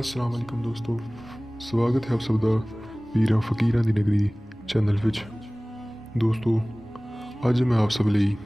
ਅਸਲਾਮ ਵਾਲੇਕੁਮ ਦੋਸਤੋ। ਸਵਾਗਤ ਹੈ ਆਪ ਸਭ ਦਾ ਪੀਰਾਂ ਫਕੀਰਾਂ ਦੀ ਨਗਰੀ ਚੈਨਲ ਵਿੱਚ। ਦੋਸਤੋ, ਅੱਜ ਮੈਂ ਆਪ ਸਭ ਲਈ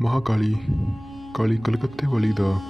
ਮਹਾਕਾਲੀ ਕਾਲੀ ਕਲਕੱਤੇ ਵਾਲੀ ਦਾ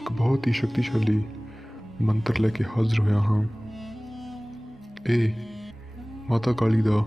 ਇੱਕ ਬਹੁਤ ਹੀ ਸ਼ਕਤੀਸ਼ਾਲੀ ਮੰਤਰ ਲੈ ਕੇ ਹਾਜ਼ਰ ਹੋਇਆ ਹਾਂ। ਇਹ ਮਾਤਾ ਕਾਲੀ ਦਾ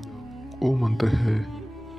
ਉਹ ਮੰਤਰ ਹੈ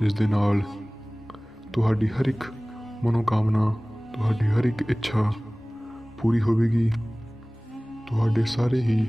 ਜਿਸ ਦੇ ਨਾਲ ਤੁਹਾਡੀ ਹਰ ਇੱਕ ਮਨੋਕਾਮਨਾ, ਤੁਹਾਡੀ ਹਰ ਇੱਕ ਇੱਛਾ ਪੂਰੀ ਹੋਵੇਗੀ। ਤੁਹਾਡੇ ਸਾਰੇ ਹੀ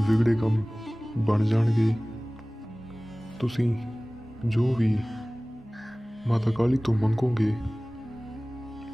ਵਿਗੜੇ ਕੰਮ ਬਣ ਜਾਣਗੇ। ਤੁਸੀਂ ਜੋ ਵੀ ਮਾਤਾ ਕਾਲੀ ਤੋਂ ਮੰਗੋਗੇ,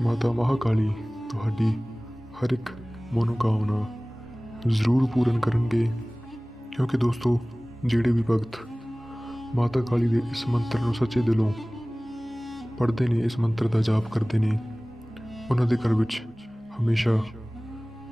ਮਾਤਾ ਮਹਾਕਾਲੀ ਤੁਹਾਡੀ ਹਰ ਇੱਕ ਮਨੋਕਾਮਨਾ ਜ਼ਰੂਰ ਪੂਰਨ ਕਰਨਗੇ। ਕਿਉਂਕਿ ਦੋਸਤੋ, ਜਿਹੜੇ ਵੀ ਭਗਤ ਮਾਤਾ ਕਾਲੀ ਦੇ ਇਸ ਮੰਤਰ ਨੂੰ ਸੱਚੇ ਦਿਲੋਂ ਪੜ੍ਹਦੇ ਨੇ, ਇਸ ਮੰਤਰ ਦਾ ਜਾਪ ਕਰਦੇ ਨੇ, ਉਹਨਾਂ ਦੇ ਘਰ ਵਿੱਚ ਹਮੇਸ਼ਾ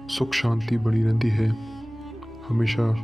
ਸੁੱਖ ਸ਼ਾਂਤੀ ਬਣੀ ਰਹਿੰਦੀ ਹੈ। ਹਮੇਸ਼ਾ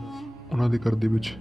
ਉਹਨਾਂ ਦੇ ਘਰ ਦੇ ਵਿੱਚ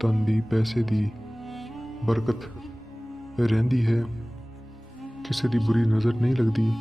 ਧਨ ਦੀ, ਪੈਸੇ ਦੀ ਬਰਕਤ ਰਹਿੰਦੀ ਹੈ। ਕਿਸੇ ਦੀ ਬੁਰੀ ਨਜ਼ਰ ਨਹੀਂ ਲੱਗਦੀ,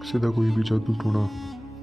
ਕਿਸੇ ਦਾ ਕੋਈ ਵੀ ਜਾਦੂ ਟੋਣਾ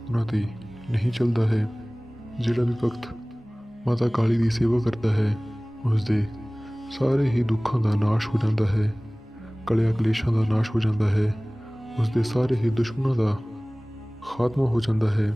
ਉਹਨਾਂ ਤੇ ਨਹੀਂ ਚੱਲਦਾ ਹੈ। ਜਿਹੜਾ ਵੀ ਵਕਤ ਮਾਤਾ ਕਾਲੀ ਦੀ ਸੇਵਾ ਕਰਦਾ ਹੈ ਉਸ ਦੇ ਸਾਰੇ ਹੀ ਦੁੱਖਾਂ ਦਾ ਨਾਸ਼ ਹੋ ਜਾਂਦਾ ਹੈ, ਕਲਿਆ ਕਲੇਸ਼ਾਂ ਦਾ ਨਾਸ਼ ਹੋ ਜਾਂਦਾ ਹੈ ਉਸ ਦੇ ਸਾਰੇ ਹੀ ਦੁਸ਼ਮਣਾਂ ਦਾ ਖਾਤਮਾ ਹੋ ਜਾਂਦਾ ਹੈ।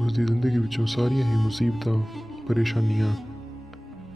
ਉਸ ਦੀ ਜ਼ਿੰਦਗੀ ਵਿੱਚੋਂ ਸਾਰੀਆਂ ਹੀ ਮੁਸੀਬਤਾਂ, ਪਰੇਸ਼ਾਨੀਆਂ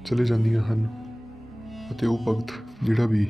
ਚਲੇ ਜਾਂਦੀਆਂ ਹਨ ਅਤੇ ਉਹ ਭਗਤ ਜਿਹੜਾ ਵੀ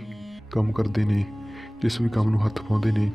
ਕੰਮ ਕਰਦੇ ਨੇ, ਜਿਸ ਵੀ ਕੰਮ ਨੂੰ ਹੱਥ ਪਾਉਂਦੇ ਨੇ,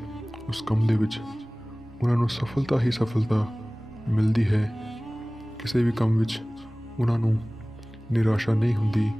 ਉਸ ਕੰਮ ਦੇ ਵਿੱਚ ਉਹਨਾਂ ਨੂੰ ਸਫਲਤਾ ਹੀ ਸਫਲਤਾ ਮਿਲਦੀ ਹੈ। ਕਿਸੇ ਵੀ ਕੰਮ ਵਿੱਚ ਉਹਨਾਂ ਨੂੰ ਨਿਰਾਸ਼ਾ ਨਹੀਂ ਹੁੰਦੀ।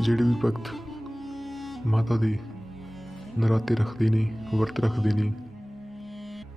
ਜਿਹੜੇ ਵੀ ਭਗਤ ਮਾਤਾ ਦੇ ਨਰਾਤੇ ਰੱਖਦੇ ਨੇ, ਵਰਤ ਰੱਖਦੇ ਨੇ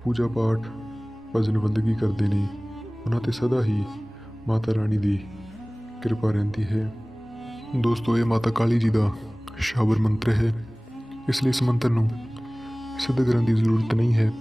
ਪੂਜਾ ਪਾਠ ਭਜਨ ਬੰਦਗੀ ਕਰਦੇ ਨੇ। ਉਹਨਾਂ ਤੇ ਸਦਾ ਹੀ ਮਾਤਾ ਰਾਣੀ ਦੀ ਕਿਰਪਾ ਰਹਿੰਦੀ ਹੈ। ਦੋਸਤੋ, ਇਹ ਮਾਤਾ ਕਾਲੀ ਜੀ ਦਾ ਸ਼ਾਬਰ ਮੰਤਰ ਹੈ। ਇਸ ਲਈ ਇਸ ਮੰਤਰ ਨੂੰ ਸਿੱਧ ਕਰਨ ਦੀ ਜ਼ਰੂਰਤ ਨਹੀਂ ਹੈ।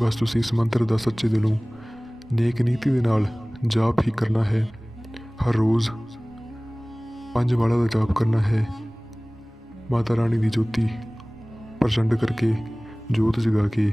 ਬਸ ਤੁਸੀਂ ਇਸ ਮੰਤਰ ਦਾ ਸੱਚੇ ਦਿਲੋਂ ਨੇਕ ਨੀਤੀ ਦੇ ਨਾਲ ਜਾਪ ਹੀ ਕਰਨਾ ਹੈ। ਹਰ ਰੋਜ਼ ਪੰਜ ਵਾਲਾ ਦਾ ਜਾਪ ਕਰਨਾ ਹੈ। ਮਾਤਾ ਰਾਣੀ ਦੀ ਜੋਤੀ ਪ੍ਰਚੰਡ ਕਰਕੇ ਜੋਤ ਜਗਾ ਕੇ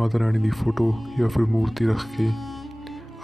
ਮਾਤਾ ਰਾਣੀ ਦੀ ਫੋਟੋ ਜਾਂ ਫਿਰ ਮੂਰਤੀ ਰੱਖ ਕੇ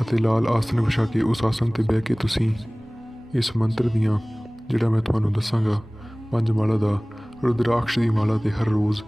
ਅਤੇ ਲਾਲ ਆਸਨ ਵਿਛਾ ਕੇ ਉਸ ਆਸਨ ਤੇ ਬਹਿ ਕੇ ਤੁਸੀਂ ਇਸ ਮੰਤਰ ਦੀਆਂ, ਜਿਹੜਾ ਮੈਂ ਤੁਹਾਨੂੰ ਦੱਸਾਂਗਾ, ਪੰਜ ਮਾਲਾ ਦਾ ਰੁਦਰਾਕਸ਼ ਦੀ ਮਾਲਾ ਤੇ ਹਰ ਰੋਜ਼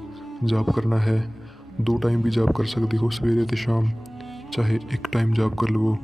ਜਾਪ ਕਰਨਾ ਹੈ। ਦੋ ਟਾਈਮ ਵੀ ਜਾਪ ਕਰ ਸਕਦੇ ਹੋ ਸਵੇਰੇ ਤੇ ਸ਼ਾਮ, ਚਾਹੇ ਇੱਕ ਟਾਈਮ ਜਾਪ ਕਰ ਲਵੋ।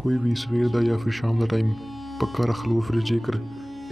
ਕੋਈ ਵੀ ਸਵੇਰ ਦਾ ਜਾਂ ਫਿਰ ਸ਼ਾਮ ਦਾ ਟਾਈਮ ਪੱਕਾ ਰੱਖ ਲਓ ਫਿਰ ਜੇਕਰ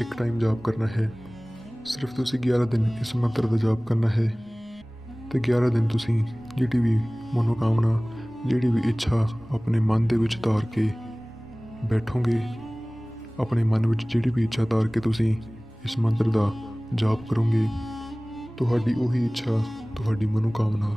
ਇੱਕ ਟਾਈਮ ਜਾਪ ਕਰਨਾ ਹੈ, ਸਿਰਫ ਤੁਸੀਂ 11 ਦਿਨ ਇਸ ਮੰਤਰ ਦਾ ਜਾਪ ਕਰਨਾ ਹੈ। ਅਤੇ 11 ਦਿਨ ਤੁਸੀਂ ਜਿਹੜੀ ਵੀ ਮਨੋਕਾਮਨਾ, ਜਿਹੜੀ ਵੀ ਇੱਛਾ ਆਪਣੇ ਮਨ ਦੇ ਵਿੱਚ ਧਾਰ ਕੇ ਬੈਠੋਗੇ, ਆਪਣੇ ਮਨ ਵਿੱਚ ਜਿਹੜੀ ਵੀ ਇੱਛਾ ਧਾਰ ਕੇ ਤੁਸੀਂ ਇਸ ਮੰਤਰ ਦਾ ਜਾਪ ਕਰੋਗੇ, ਤੁਹਾਡੀ ਉਹੀ ਇੱਛਾ, ਤੁਹਾਡੀ ਮਨੋਕਾਮਨਾ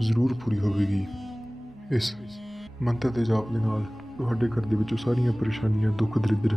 ਜ਼ਰੂਰ ਪੂਰੀ ਹੋਵੇਗੀ। ਇਸ ਮੰਤਰ ਦੇ ਜਾਪ ਦੇ ਨਾਲ ਤੁਹਾਡੇ ਘਰ ਦੇ ਵਿੱਚੋਂ ਸਾਰੀਆਂ ਪਰੇਸ਼ਾਨੀਆਂ ਦੁੱਖ ਦਰਿਦਰ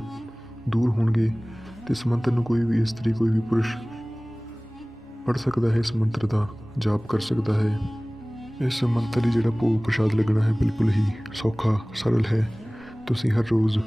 ਦੂਰ ਹੋਣਗੇ ਤੇ ਇਸ ਮੰਤਰ ਨੂੰ ਕੋਈ ਵੀ ਇਸਤਰੀ, ਕੋਈ ਵੀ ਪੁਰਸ਼ ਪੜ ਸਕਦਾ ਹੈ ਇਸ ਮੰਤਰ ਦਾ, ਜਾਪ ਕਰ ਸਕਦਾ ਹੈ। ਇਸ ਮੰਤਰ ਦੀ ਜਿਹੜਾ ਭੋਗ ਪ੍ਰਸ਼ਾਦ ਲੱਗਣਾ ਹੈ ਬਿਲਕੁਲ ਹੀ ਸੌਖਾ, ਸਰਲ ਹੈ। ਤੁਸੀਂ ਹਰ ਰੋਜ਼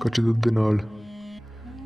ਕੱਚੇ ਦੁੱਧ ਦੇ ਨਾਲ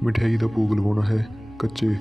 ਮਠਿਆਈ ਦਾ ਭੋਗ ਲਵਾਉਣਾ ਹੈ। ਕੱਚੇ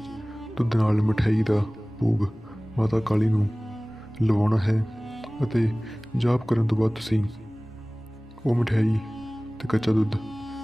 ਦੁੱਧ ਨਾਲ ਮਠਿਆਈ ਦਾ ਭੋਗ ਮਾਤਾ ਕਾਲੀ ਨੂੰ ਲਵਾਉਣਾ ਹੈ ਅਤੇ ਜਾਪ ਕਰਨ ਤੋਂ ਬਾਅਦ ਤੁਸੀਂ ਉਹ ਮਠਿਆਈ ਤੇ ਕੱਚਾ ਦੁੱਧ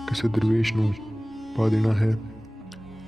ਕਿਸੇ ਦਰਵੇਸ਼ ਨੂੰ ਪਾ ਦੇਣਾ ਹੈ।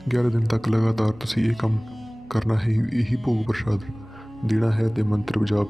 11 ਦਿਨ ਤੱਕ ਲਗਾਤਾਰ ਤੁਸੀਂ ਇਹ ਕੰਮ ਕਰਨਾ ਹੈ, ਇਹੀ ਭੋਗ ਪ੍ਰਸ਼ਾਦ ਦੇਣਾ ਹੈ ਤੇ ਮੰਤਰ ਜਾਪ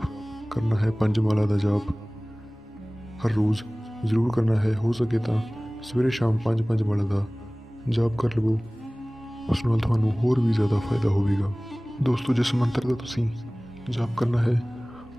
ਕਰਨਾ ਹੈ, ਪੰਜ ਮਾਲਾ ਦਾ ਜਾਪ ਹਰ ਰੋਜ਼ ਜ਼ਰੂਰ ਕਰਨਾ ਹੈ। ਹੋ ਸਕੇ ਤਾਂ ਸਵੇਰੇ ਸ਼ਾਮ ਪੰਜ ਪੰਜ ਮਾਲਾ ਦਾ ਜਾਪ ਕਰ ਲਵੋ। ਉਸ ਨਾਲ ਤੁਹਾਨੂੰ ਹੋਰ ਵੀ ਜ਼ਿਆਦਾ ਫਾਇਦਾ ਹੋਵੇਗਾ। ਦੋਸਤੋ, ਜਿਸ ਮੰਤਰ ਦਾ ਤੁਸੀਂ ਜਾਪ ਕਰਨਾ ਹੈ,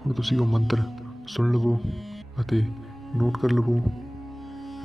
ਹੁਣ ਤੁਸੀਂ ਉਹ ਮੰਤਰ ਸੁਣ ਲਵੋ ਅਤੇ ਨੋਟ ਕਰ ਲਵੋ।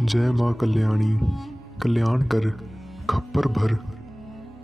ਜੈ ਮਾਂ ਕਲਿਆਣੀ, ਕਲਿਆਣ ਕਰ, ਖੱਪਰ ਭਰ,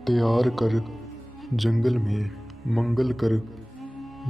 ਤਿਆਰ ਕਰ जंगल में मंगल कर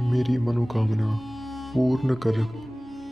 मेरी मनोकामना पूर्ण कर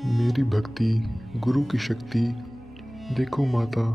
मेरी भक्ति गुरु की शक्ति देखो माता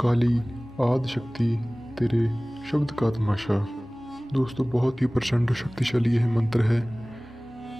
काली आद शक्ति तेरे शब्द का तमाशा ਦੋਸਤੋ ਬਹੁਤ ਹੀ ਪ੍ਰਚੰਡ ਸ਼ਕਤੀਸ਼ਾਲੀ ਇਹ ਮੰਤਰ ਹੈ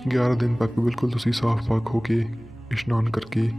11 ਦਿਨ ਤੱਕ ਬਿਲਕੁਲ ਤੁਸੀਂ ਸਾਫ਼ ਪਾਕ ਹੋ ਕੇ ਇਸ਼ਨਾਨ ਕਰਕੇ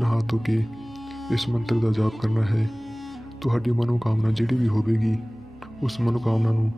ਨਹਾ ਧੋ ਕੇ ਇਸ ਮੰਤਰ ਦਾ ਜਾਪ ਕਰਨਾ ਹੈ ਤੁਹਾਡੀ ਮਨੋਕਾਮਨਾ ਜਿਹੜੀ ਵੀ ਹੋਵੇਗੀ ਉਸ ਮਨੋਕਾਮਨਾ ਨੂੰ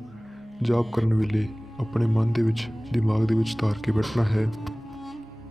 ਜਾਪ ਕਰਨ ਵੇਲੇ ਆਪਣੇ ਮਨ ਦੇ ਵਿੱਚ, ਦਿਮਾਗ ਦੇ ਵਿੱਚ ਧਾਰ ਕੇ ਬੈਠਣਾ ਹੈ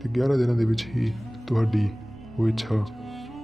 ਤੇ 11 ਦਿਨਾਂ ਦੇ ਵਿੱਚ ਹੀ ਤੁਹਾਡੀ ਉਹ ਇੱਛਾ,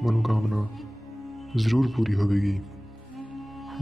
ਮਨੋਕਾਮਨਾ ਜ਼ਰੂਰ ਪੂਰੀ ਹੋਵੇਗੀ।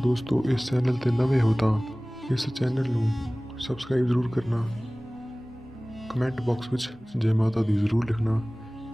ਦੋਸਤੋ, ਇਸ ਚੈਨਲ ਤੇ ਨਵੇਂ ਹੋ ਤਾਂ ਇਸ ਚੈਨਲ ਨੂੰ ਸਬਸਕ੍ਰਾਈਬ ਜ਼ਰੂਰ ਕਰਨਾ। ਕਮੈਂਟ ਬਾਕਸ ਵਿੱਚ ਜੈ ਮਾਤਾ ਦੀ ਜ਼ਰੂਰ ਲਿਖਣਾ।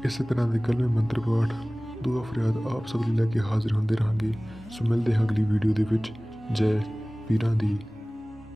ਇਸੇ ਤਰ੍ਹਾਂ ਦੇ ਕਲਮੇ ਮੰਤਰ ਪਾਠ, ਦੁਆ ਫਰਿਆਦ ਆਪ ਸਭ ਲਈ ਲੈ ਕੇ ਹਾਜ਼ਰ ਹੁੰਦੇ ਰਹਾਂਗੇ। ਸੋ ਮਿਲਦੇ ਹਾਂ ਅਗਲੀ ਵੀਡੀਓ ਦੇ ਵਿੱਚ। ਜੈ ਪੀਰਾਂ ਦੀ